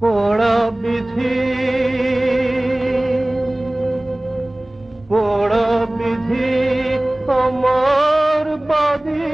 পোড়া বিধি। পোড়া বিধি আমার বাদী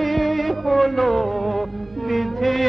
হলো বিধি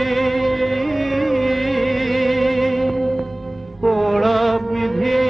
পোড়া বিধি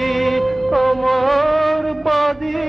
আমার বাদী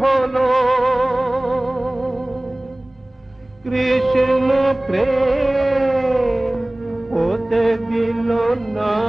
হলো। কৃষ্ণ প্রেম হতে দিল না।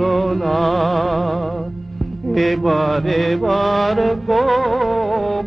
হলো না এবার এবার গো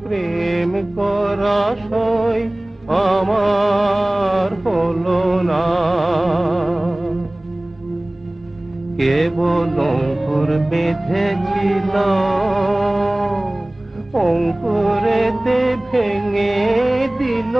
প্রেম করা সই আমার হলো না। কেবল অঙ্কুর বেঁধেছিল, অঙ্কুরেতে ভেঙে দিল।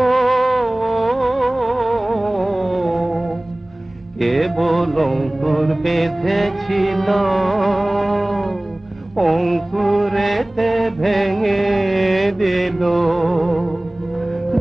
কেবল অঙ্কুর বেঁধেছিল। অঙ্কুরেতে ভেঙে দিল।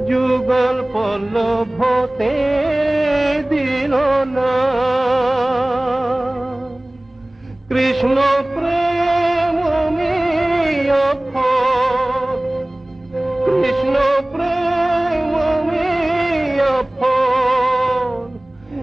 যুগল পল্লব হতে দিল না। কৃষ্ণ প্রেম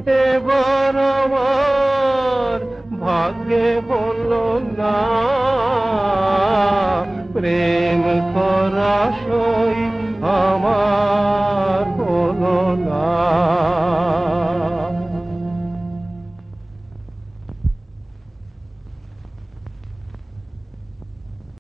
এবার আমার ভাগ্যে হলো না প্রেম করা